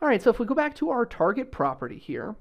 All right, so if we go back to our target property here,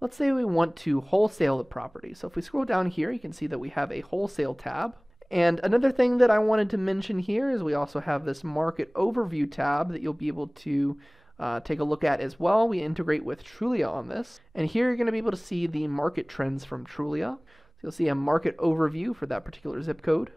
let's say we want to wholesale the property. So if we scroll down here, you can see that we have a wholesale tab. And another thing that I wanted to mention here is we also have this market overview tab that you'll be able to uh, take a look at as well. We integrate with Trulia on this. And here you're going to be able to see the market trends from Trulia. So you'll see a market overview for that particular zip code.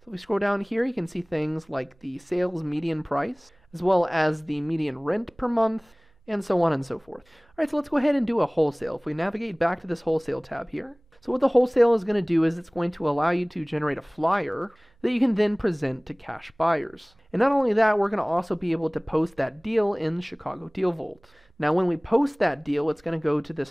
So if we scroll down here, you can see things like the sales median price, as well as the median rent per month, and so on and so forth. All right, so let's go ahead and do a wholesale. If we navigate back to this wholesale tab here, so what the wholesale is going to do is it's going to allow you to generate a flyer that you can then present to cash buyers. And not only that, we're going to also be able to post that deal in Chicago Deal Vault. Now when we post that deal, it's going to go to this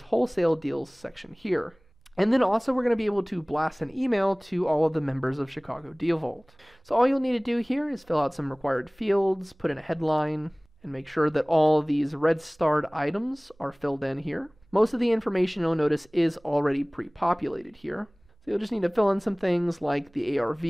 wholesale deals section here. And then also we're going to be able to blast an email to all of the members of Chicago Deal Vault. So all you'll need to do here is fill out some required fields, put in a headline, and make sure that all these red starred items are filled in here. Most of the information you'll notice is already pre-populated here. So you'll just need to fill in some things like the ARV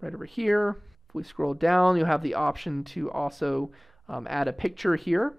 right over here. If we scroll down, you'll have the option to also um, add a picture here,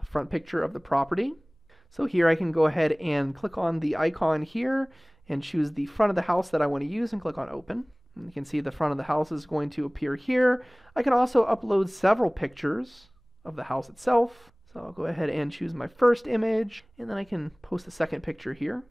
a front picture of the property. So here I can go ahead and click on the icon here and choose the front of the house that I want to use and click on open. And you can see the front of the house is going to appear here. I can also upload several pictures of the house itself. So I'll go ahead and choose my first image, and then I can post a second picture here.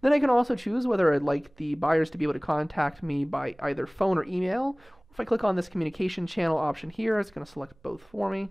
Then I can also choose whether I'd like the buyers to be able to contact me by either phone or email. If I click on this communication channel option here, it's going to select both for me.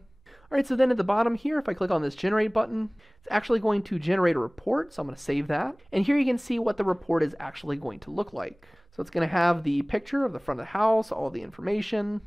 All right, so then at the bottom here, if I click on this generate button, it's actually going to generate a report. So I'm going to save that. And here you can see what the report is actually going to look like. So it's going to have the picture of the front of the house, all the information.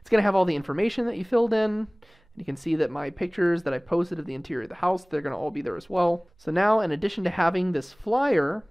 It's going to have all the information that you filled in. You can see that my pictures that I posted of the interior of the house, they're going to all be there as well. So now, in addition to having this flyer,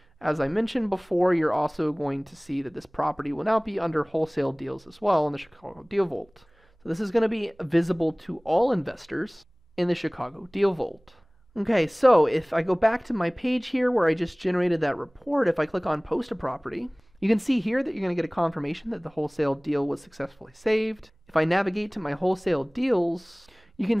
as I mentioned before, you're also going to see that this property will now be under wholesale deals as well in the Chicago Deal Vault. So this is going to be visible to all investors in the Chicago Deal Vault. Okay, so if I go back to my page here where I just generated that report, if I click on post a property, you can see here that you're going to get a confirmation that the wholesale deal was successfully saved. If I navigate to my wholesale deals, you can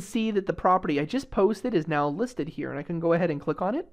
see that the property I just posted is now listed here, and I can go ahead and click on it.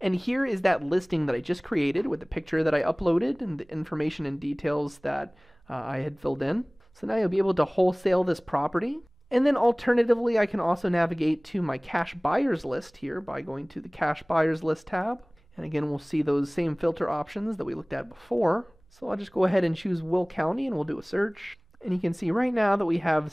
And here is that listing that I just created with the picture that I uploaded and the information and details that uh, I had filled in. So now you'll be able to wholesale this property. And then alternatively, I can also navigate to my cash buyers list here by going to the cash buyers list tab. And again, we'll see those same filter options that we looked at before. So I'll just go ahead and choose Will County and we'll do a search. And you can see right now that we have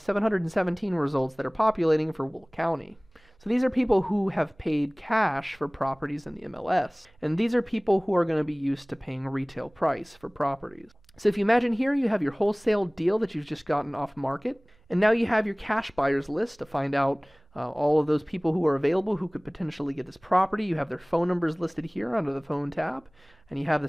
717 results that are populating for Will County. So these are people who have paid cash for properties in the MLS. And these are people who are going to be used to paying retail price for properties. So if you imagine here, you have your wholesale deal that you've just gotten off market. And now you have your cash buyers list to find out uh, all of those people who are available who could potentially get this property. You have their phone numbers listed here under the phone tab, and you have the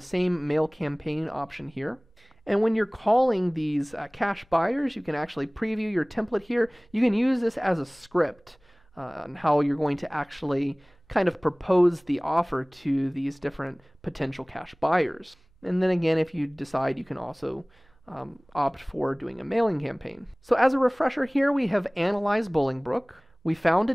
same mail campaign option here. And when you're calling these uh, cash buyers, you can actually preview your template here. You can use this as a script uh, on how you're going to actually kind of propose the offer to these different potential cash buyers. And then again, if you decide, you can also um, opt for doing a mailing campaign. So as a refresher here, we have analyzed Bolingbrook. We found a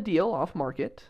deal off market.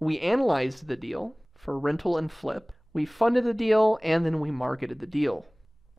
We analyzed the deal for rental and flip. We funded the deal and then we marketed the deal.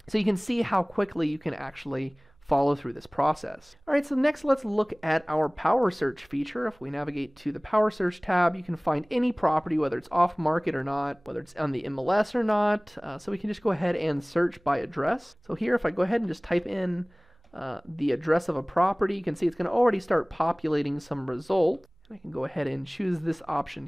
So you can see how quickly you can actually follow through this process. All right, so next let's look at our power search feature. If we navigate to the power search tab, you can find any property, whether it's off market or not, whether it's on the MLS or not. Uh, so we can just go ahead and search by address. So here, if I go ahead and just type in uh, the address of a property, you can see it's going to already start populating some results. I can go ahead and choose this option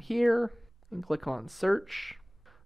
here and click on search.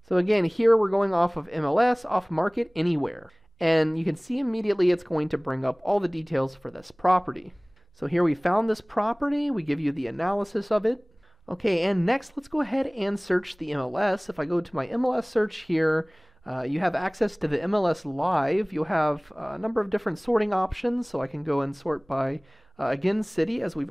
So again, here we're going off of MLS, off market, anywhere and you can see immediately it's going to bring up all the details for this property. So here we found this property, we give you the analysis of it. Okay, and next let's go ahead and search the MLS. If I go to my MLS search here, uh, you have access to the MLS Live. You'll have a number of different sorting options, so I can go and sort by, uh, again, city, as we've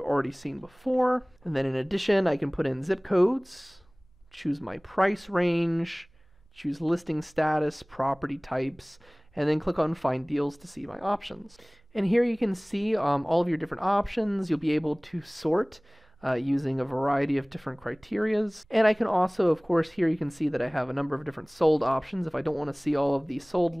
already seen before. And then in addition, I can put in zip codes, choose my price range, choose listing status, property types, and then click on Find Deals to see my options. And here you can see um, all of your different options. You'll be able to sort uh, using a variety of different criterias. And I can also, of course, here you can see that I have a number of different sold options. If I don't want to see all of the sold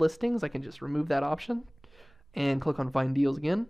listings, I can just remove that option and click on find deals again.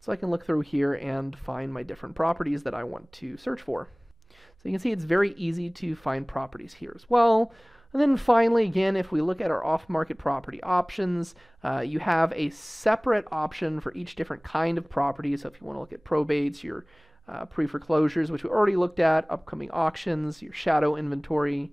So I can look through here and find my different properties that I want to search for. So you can see it's very easy to find properties here as well. And then finally, again, if we look at our off-market property options, uh, you have a separate option for each different kind of property. So if you want to look at probates, your uh, pre-foreclosures, which we already looked at, upcoming auctions, your shadow inventory,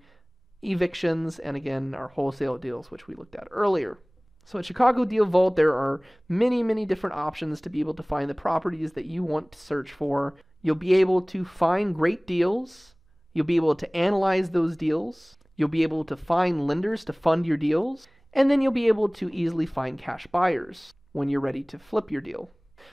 evictions, and again, our wholesale deals, which we looked at earlier. So at Chicago Deal Vault, there are many, many different options to be able to find the properties that you want to search for. You'll be able to find great deals. You'll be able to analyze those deals. You'll be able to find lenders to fund your deals. And then you'll be able to easily find cash buyers when you're ready to flip your deal.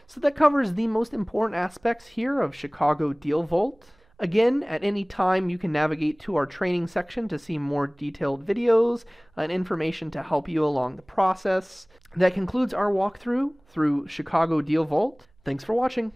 So that covers the most important aspects here of Chicago Deal Vault. Again, at any time, you can navigate to our training section to see more detailed videos and information to help you along the process. That concludes our walkthrough through Chicago Deal Vault. Thanks for watching.